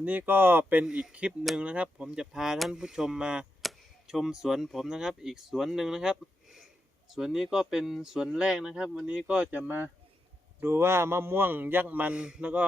วันนี้ก็เป็นอีกคลิปหนึ่งนะครับ ผมจะพาท่านผู้ชมมาชมสวนผมนะครับ อีกสวนหนึ่งนะครับ สวนนี้ก็เป็นสวนแรกนะครับ วันนี้ก็จะมาดูว่ามะม่วงยักษ์มันแล้วก็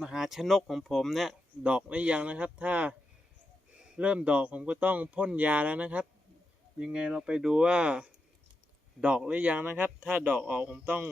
มหาชนกของผมเนี่ยดอกหรือยังนะครับ ถ้าเริ่มดอกผมก็ต้องพ่นยาแล้วนะครับ ยังไงเราไปดูว่าดอกหรือยังนะครับ ถ้าดอกออกผมต้อง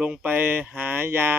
ลงไปหายา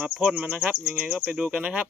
มาพ่นมันนะครับ ยังไงก็ไปดูกันนะครับ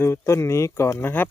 ดูต้นนี้ก่อนนะครับ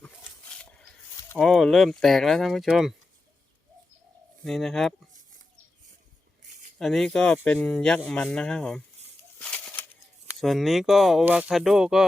อ๋อเริ่มแตกแล้วท่านผู้ชม นี่นะครับ อันนี้ก็เป็นยักษ์มันนะครับผม ส่วนนี้ก็อวาคาโดก็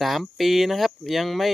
สามปีนะครับ ยังไม่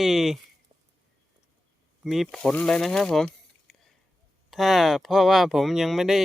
มีผลเลยนะครับผม ถ้าเพราะว่าผมยังไม่ได้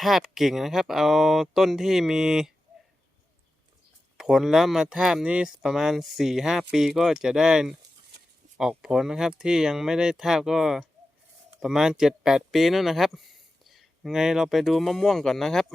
ทาบกิ่งนะครับ เอาต้นที่มีผลแล้วมาทาบนี่ประมาณสี่ห้าปีก็จะได้ออกผลนะครับที่ยังไม่ได้ทาบก็ประมาณเจ็ดแปดปีนั่นนะครับ ยังไงเราไปดูมะม่วงก่อนนะครับ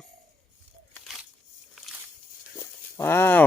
ว้าว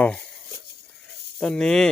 ต้นนี้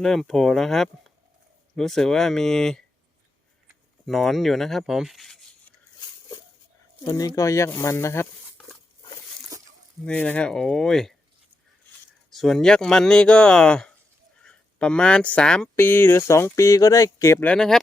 เริ่มโผล่แล้วครับ รู้สึกว่ามีหนอนอยู่นะครับผม ต้นนี้ก็ยักษ์มันนะครับ นี่นะครับ โอ้ย ส่วนยักษ์มันนี่ก็ประมาณสามปีหรือสองปีก็ได้เก็บแล้วนะครับ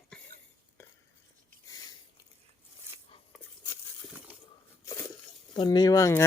ต้นนี้ว่าไง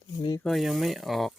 ต้นนี้ก็ยังไม่ออก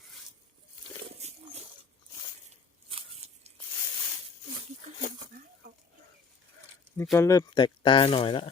ก็เริ่มแตกตาหน่อยละ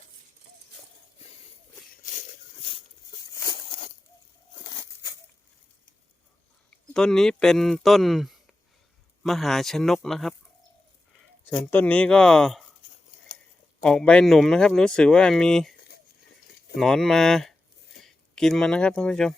ต้นนี้เป็นต้นมหาชนกนะครับ ส่วนต้นนี้ก็ออกใบหนุ่มนะครับ รู้สึกว่ามีหนอนมากินมันนะครับท่านผู้ชม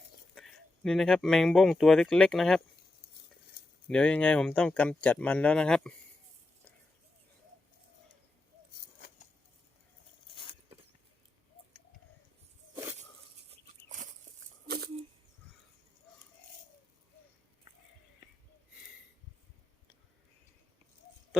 นี่นะครับแมงบ้งตัวเล็กๆนะครับ เดี๋ยวยังไงผมต้องกำจัดมันแล้วนะครับ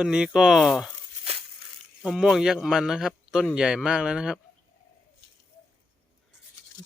ต้นนี้ก็มะม่วงยักษ์มันนะครับ ต้นใหญ่มากแล้วนะครับ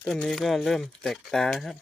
ต้นนี้ก็เริ่มแตกตาครับ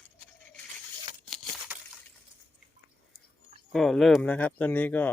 ก็เริ่มนะครับ ต้นนี้ก็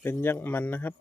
เป็นยักษ์มันนะครับ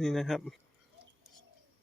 นี่นะครับ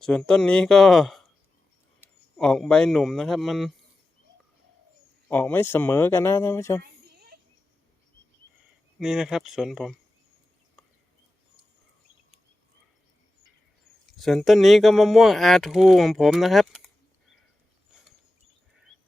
ส่วนต้นนี้ก็ออกใบหนุ่มนะครับ มันออกไม่เสมอกันนะท่านผู้ชม นี่นะครับสวนผม ส่วนต้นนี้ก็มะม่วงอาทูของผมนะครับ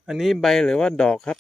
อันนี้ใบหรือว่าดอกครับ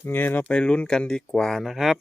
ยังไงเราไปลุ้นกันดีกว่านะครับ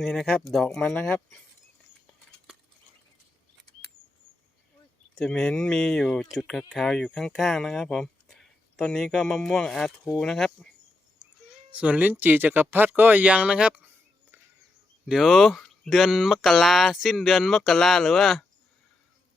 นี่นะครับดอกมันนะครับ จะเห็นมีอยู่จุดขาวๆอยู่ข้างๆนะครับผม ต้นนี้ก็มะม่วงอาทูนะครับ ส่วนลิ้นจี่จักรพรรดิก็ยังนะครับ เดี๋ยวเดือนมกราสิ้นเดือนมกราหรือว่า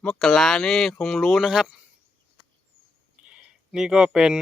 มกรานี่คงรู้นะครับ นี่ก็เป็น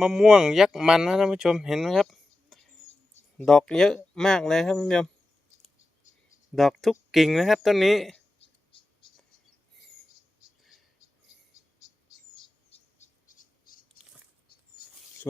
มะม่วงยักษ์มันนะท่านผู้ชมเห็นไหมครับ ดอกเยอะมากเลยครับท่านผู้ชมดอกทุกกิ่งนะครับต้นนี้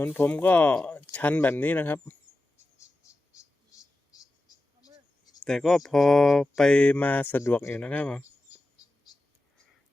วนผมก็ชันแบบนี้นะครับ แต่ก็พอไปมาสะดวกอยู่นะครับผม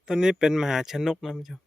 ต้นนี้เป็นมหาชนกนะผู้ชม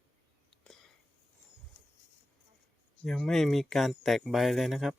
ยังไม่มีการแตกใบเลยนะครับ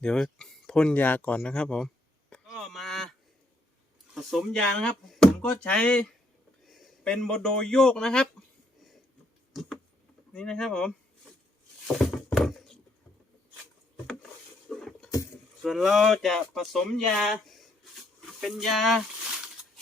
เดี๋ยวพ่นยาก่อนนะครับผม ก็มาผสมยานะครับ ผมก็ใช้เป็นโบโดโยกนะครับ นี่นะครับผม ส่วนเราจะผสมยา เป็นยา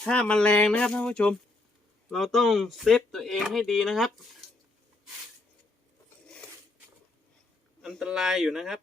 ฆ่าแมลงนะครับท่านผู้ชม เราต้องเซฟตัวเองให้ดีนะครับ อันตรายอยู่นะครับ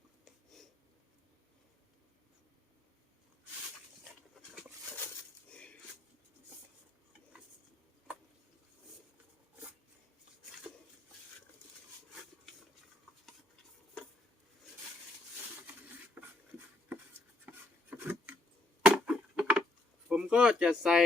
ก็จะใส่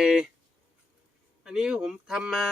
อันนี้ผมทำมา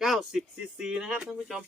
90ซีซีนะครับท่านผู้ชม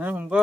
นั้นผมก็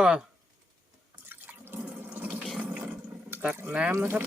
ตักน้ำนะครับ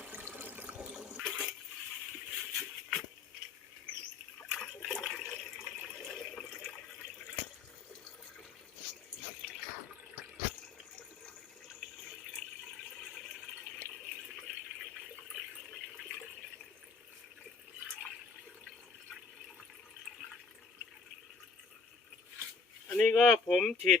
อันนี้ก็ผมฉีด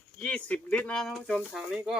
20 ลิตรนะท่านผู้ชมถังนี้ก็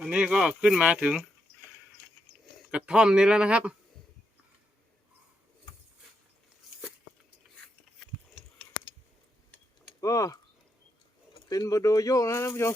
อันนี้ก็ขึ้นมาถึง กระท่อมนี้แล้วนะครับ ก็เป็นบโดโยกนะท่านผู้ชม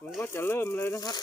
ผมก็จะเริ่มเลยนะครับ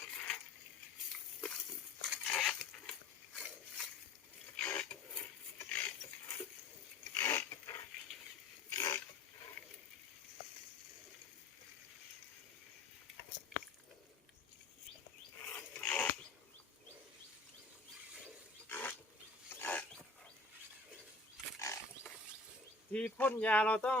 ทีพ่นยาเราต้อง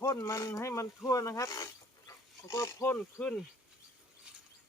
พ่นมันให้มันทั่วนะครับแล้วก็พ่นขึ้น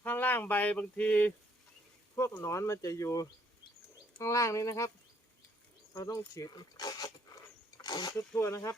ข้างล่างใบบางที พวกหนอนมันจะอยู่ ข้างล่างนี้นะครับ เราต้องฉีดมันทั่วๆนะครับ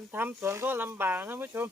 การทำสวนก็ลำบากนะท่านผู้ชม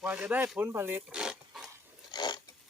กว่าจะได้ผลผลิต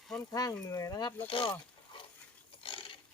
ค่อนข้างเหนื่อยนะครับ แล้วก็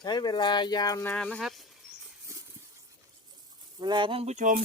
ใช้เวลายาวนานนะครับ เวลาท่านผู้ชม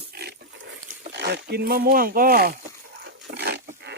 จะกินมะม่วงก็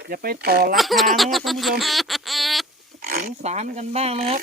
อย่าไปต่อราคานะครับท่านผู้ชมสงสารกันบ้างนะครับ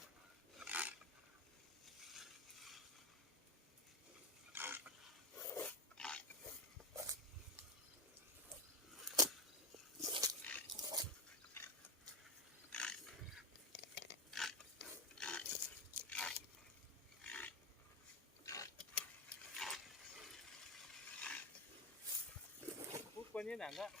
พูดคน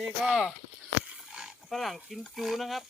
นี้ก็ฝรั่งกินจูนะครับ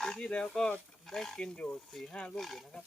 ปีที่แล้วก็ได้กินอยู่สี่ห้าลูกอยู่นะครับ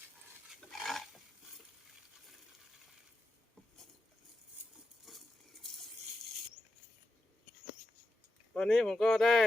ตอนนี้ผมก็ได้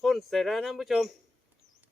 พ่นเสร็จแล้วท่านผู้ชม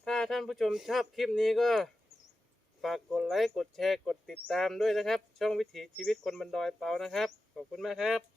ถ้าท่านผู้ชมชอบคลิปนี้ก็ฝากกดไลค์ กดแชร์ กดติดตามด้วยนะครับ ช่องวิถีชีวิตคนบันดอยเปานะครับ ขอบคุณมากครับ